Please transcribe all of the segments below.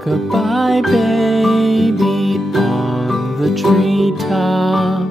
Rock-a-bye baby on the treetop.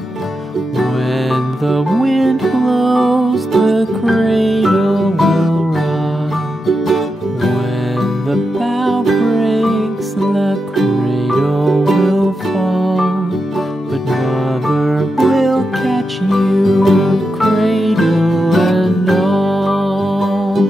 You, cradle and all.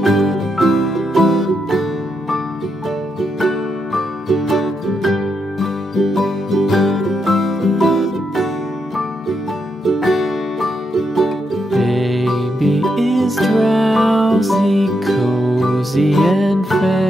Baby is drowsy, cozy and fair.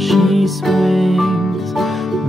She swings.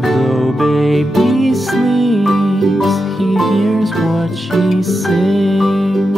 Though baby sleeps, he hears what she sings.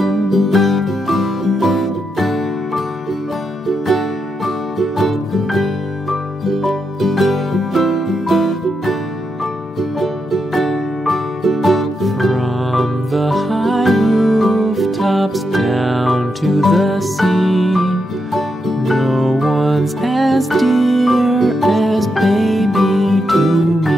From the high rooftops down to the sea,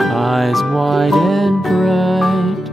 eyes wide and bright,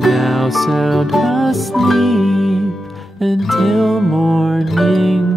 now sound asleep until morning